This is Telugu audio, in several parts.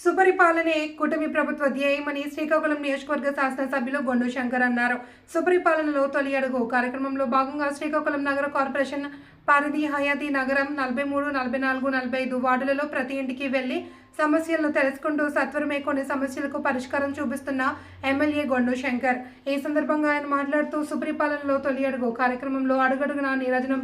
సుపరిపాలనే కూటమి ప్రభుత్వ ధ్యేయమని శ్రీకాకుళం నియోజకవర్గ శాసనసభ్యులు గొండు శంకర్ అన్నారు. సుపరిపాలనలో తొలి అడుగు కార్యక్రమంలో భాగంగా శ్రీకాకుళం నగర కార్పొరేషన్ పరిధి హయాతి నగరం నలభై మూడు నలభై నాలుగు నలభై ఐదు వార్డులలో ప్రతి ఇంటికి వెళ్ళి సమస్యలను తెలుసుకుంటూ సత్వరమే కొన్ని సమస్యలకు పరిష్కారం చూపిస్తున్న ఎమ్మెల్యే గొండు శంకర్. ఈ సందర్భంగా ఆయన మాట్లాడుతూ సుపరిపాలనలో తొలి అడుగు కార్యక్రమంలో అడుగడుగునా నిరజనం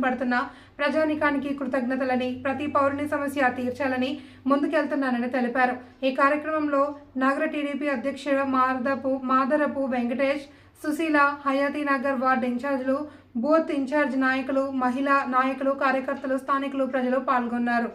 పడుతున్న ప్రజానికానికి కృతజ్ఞతలని ప్రతి పౌరుని సమస్య తీర్చాలని ముందుకెళ్తున్నానని తెలిపారు. ఈ కార్యక్రమంలో నగర టీడీపీ అధ్యక్షుడు మారదపు మాదరపు వెంకటేష్ సుశీల హయాతి నగర్ వార్డు ఇన్ఛార్జీలు బూత్ ఇన్ఛార్జ్ నాయకులు మహిళా నాయకులు కార్యకర్తలు స్థానికులు ప్రజలు పాల్గొన్నారు.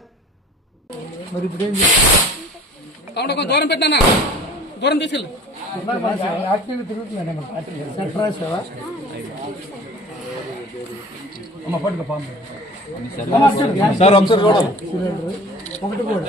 ఒకటి కూడా.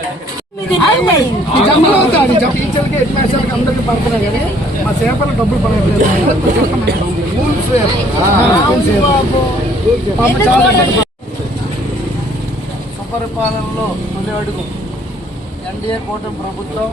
అందరికి పడుతున్నాయి కానీ మా చేపలు డబ్బులు పడలేదు సుపరిపాలనలో తొలి అడుగు. ఎన్డీఏ కూటమి ప్రభుత్వం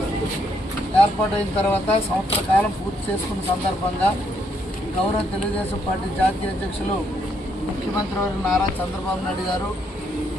ఏర్పాటైన తర్వాత సంవత్సర కాలం పూర్తి చేసుకున్న సందర్భంగా గౌరవ తెలుగుదేశం పార్టీ జాతీయ అధ్యక్షులు ముఖ్యమంత్రి వారు నారా చంద్రబాబు నాయుడు గారు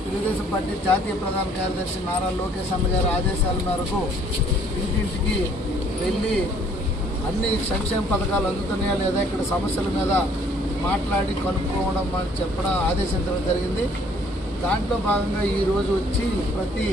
తెలుగుదేశం పార్టీ జాతీయ ప్రధాన కార్యదర్శి నారా లోకేష్ అన్న గారి ఆదేశాల మేరకు ఇంటింటికి వెళ్ళి అన్ని సంక్షేమ పథకాలు అందుతున్నాయా లేదా ఇక్కడ సమస్యల మీద మాట్లాడి కనుక్కోవడం అని చెప్పడం ఆదేశించడం జరిగింది. దాంట్లో భాగంగా ఈరోజు వచ్చి ప్రతి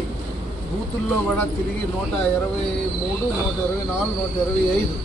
బూతుల్లో కూడా తిరిగి నూట ఇరవై మూడు నూట ఇరవై నాలుగు నూట ఇరవై ఐదు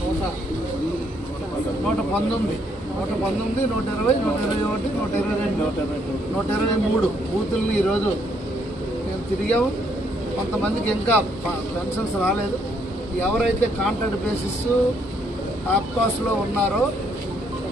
నూట నూట పంతొమ్మిది నూట పంతొమ్మిది నూట ఇరవై నూట ఇరవై ఒకటి నూట ఇరవై రెండు. నూట ఇరవై మూడు. బూతుల్ని ఈరోజు మేము తిరిగాము. కొంతమందికి ఇంకా పెన్షన్స్ రాలేదు. ఎవరైతే కాంట్రాక్ట్ బేసిస్ ఆప్కాస్లో ఉన్నారో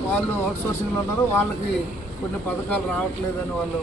వాళ్ళు అవుట్సోర్సింగ్లో ఉన్నారో వాళ్ళకి కొన్ని పథకాలు రావట్లేదని వాళ్ళు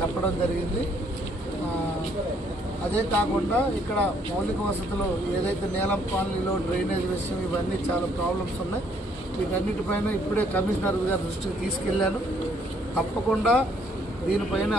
చెప్పడం జరిగింది. అదే కాకుండా ఇక్కడ మౌలిక వసతులు ఏదైతే నీలం కాలనీలో డ్రైనేజ్ విషయం ఇవన్నీ చాలా ప్రాబ్లమ్స్ ఉన్నాయి. వీటన్నిటిపైన ఇప్పుడే కమిషనర్ గారి దృష్టికి తీసుకెళ్ళాను. తప్పకుండా దీనిపైన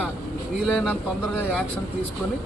వీలైనంత తొందరగా యాక్షన్ తీసుకొని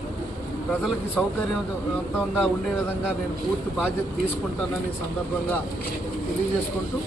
ప్రజలకి సౌకర్యవంతంగా ఉండే విధంగా నేను పూర్తి బాధ్యత తీసుకుంటానని సందర్భంగా తెలియజేసుకుంటూ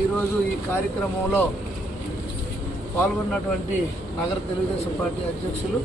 ఈరోజు ఈ కార్యక్రమంలో పాల్గొన్నటువంటి నగర తెలుగుదేశం పార్టీ అధ్యక్షులు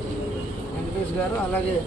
వెంకటేష్ గారు అలాగే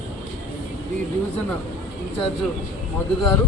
ఈ డివిజన్ ఇన్ఛార్జు మధు గారు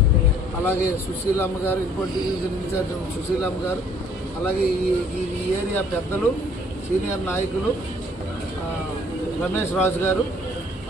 అలాగే సుశీలమ్మ గారు ఇంకోటి డివిజన్ ఇన్ఛార్జ్ సుశీలమ్మ గారు అలాగే ఈ ఈ ఏరియా పెద్దలు సీనియర్ నాయకులు రమేష్ రాజు గారు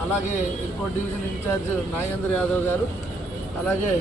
అలాగే ఇంకో డివిజన్ ఇన్ఛార్జ్ నాగేంద్ర యాదవ్ గారు అలాగే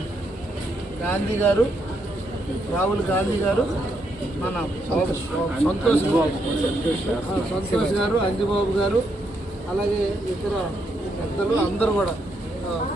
గాంధీ గారు రాహుల్ గాంధీ గారు మన సంతోష్ సంతోష్ గారు అంజిబాబు గారు అలాగే ఇతర పెద్దలు అందరూ కూడా.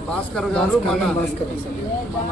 భాస్కర్ గారు మన మన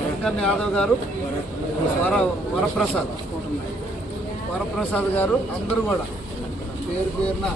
వెంకన్న యాదవ్ గారు వర వరప్రసాద్. వరప్రసాద్ గారు అందరూ కూడా పేరు పేరున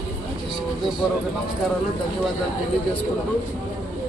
హృదయపూర్వక నమస్కారాలు ధన్యవాదాలు తెలియజేసుకుంటూ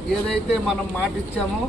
ఏదైతే మనం మాట ఇచ్చామో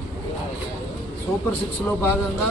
సూపర్ సిక్స్లో భాగంగా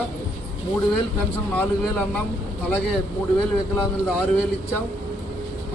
మూడు వేలు పెన్షన్ నాలుగు వేలు అన్నాం అలాగే మూడు వేలు వికలాంగులది ఆరు వేలు ఇచ్చాం.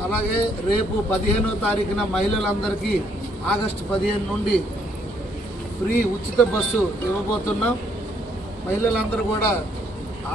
అలాగే రేపు పదిహేనో తారీఖున మహిళలందరికీ ఆగస్టు పదిహేను నుండి ఫ్రీ ఉచిత బస్సు ఇవ్వబోతున్నాం. మహిళలందరూ కూడా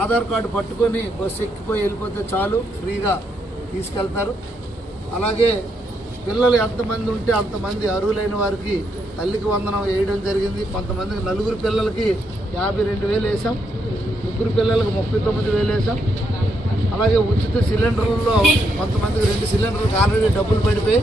ఆధార్ కార్డు పట్టుకొని బస్సు ఎక్కిపోయి వెళ్ళిపోతే చాలు ఫ్రీగా తీసుకెళ్తారు. అలాగే పిల్లలు ఎంతమంది ఉంటే అంతమంది అర్హులైన వారికి తల్లికి వందనం వేయడం జరిగింది. కొంతమందికి నలుగురు పిల్లలకి యాభై రెండు వేలు వేసాం ముగ్గురు పిల్లలకు ముప్పై తొమ్మిది వేలు వేసాం అలాగే ఉచిత సిలిండర్లలో కొంతమందికి రెండు సిలిండర్లకు ఆల్రెడీ డబ్బులు పడిపోయి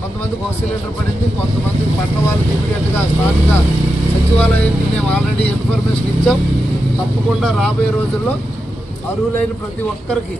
కొంతమందికి ఒక సిలిండర్ పడింది కొంతమందికి పట్ల వాళ్ళకి ఇమీడియట్గా స్థానిక సచివాలయానికి మేము ఆల్రెడీ ఇన్ఫర్మేషన్ ఇచ్చాం. తప్పకుండా రాబోయే రోజుల్లో అర్హులైన ప్రతి ఒక్కరికి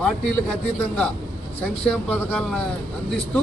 పార్టీలకు అతీతంగా సంక్షేమ పథకాలను అందిస్తూ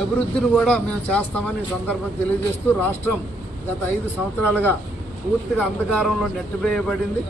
అభివృద్ధిని కూడా మేము చేస్తామని సందర్భం తెలియజేస్తూ రాష్ట్రం గత ఐదు సంవత్సరాలుగా పూర్తిగా అంధకారంలో నెట్టివేయబడింది.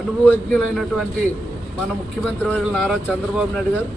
అనుభవజ్ఞులైనటువంటి మన ముఖ్యమంత్రి వర్యులు నారా చంద్రబాబు నాయుడు గారు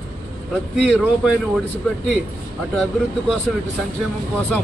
ప్రతి రూపాయిని ఒడిసిపెట్టి అటు అభివృద్ధి కోసం ఇటు సంక్షేమం కోసం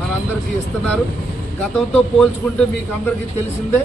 మనందరికీ ఇస్తున్నారు. గతంతో పోల్చుకుంటే మీకు అందరికీ తెలిసిందే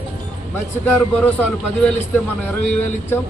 మత్స్యకారు భరోసాలు పదివేలు ఇస్తే మనం ఇరవై వేలు ఇచ్చాం.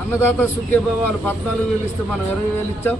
అన్నదాత సుఖ్యభావ వాళ్ళు పద్నాలుగు వేలు ఇస్తే మనం ఇరవై వేలు ఇచ్చాం.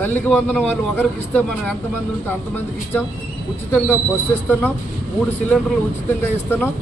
తల్లికి వందన వాళ్ళు ఒకరికి ఇస్తే మనం ఎంతమంది ఉంటే అంతమందికి ఇచ్చాం. ఉచితంగా బస్సు ఇస్తున్నాం. మూడు సిలిండర్లు ఉచితంగా ఇస్తున్నాం.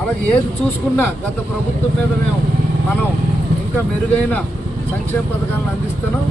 అలాగే ఏది చూసుకున్నా గత ప్రభుత్వం మీద మేము మనం ఇంకా మెరుగైన సంక్షేమ పథకాలను అందిస్తున్నాం.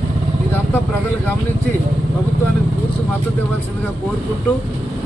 ఇదంతా ప్రజలు గమనించి ప్రభుత్వానికి పూర్తి మద్దతు ఇవ్వాల్సిందిగా కోరుకుంటూ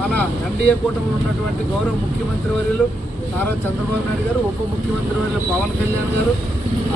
మన ఎన్డీఏ కూటమిలో ఉన్నటువంటి గౌరవ ముఖ్యమంత్రి వర్యులు నారా చంద్రబాబు నాయుడు గారు ఉప ముఖ్యమంత్రి వర్యులు పవన్ కళ్యాణ్ గారు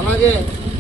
అలాగే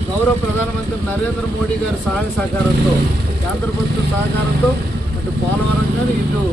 గౌరవ ప్రధానమంత్రి నరేంద్ర మోడీ గారి సహాయ సహకారంతో కేంద్ర ప్రభుత్వ సహకారంతో అటు పోలవరం కానీ ఇటు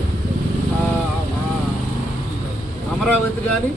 అమరావతి కానీ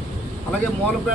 అలాగే మూలపేట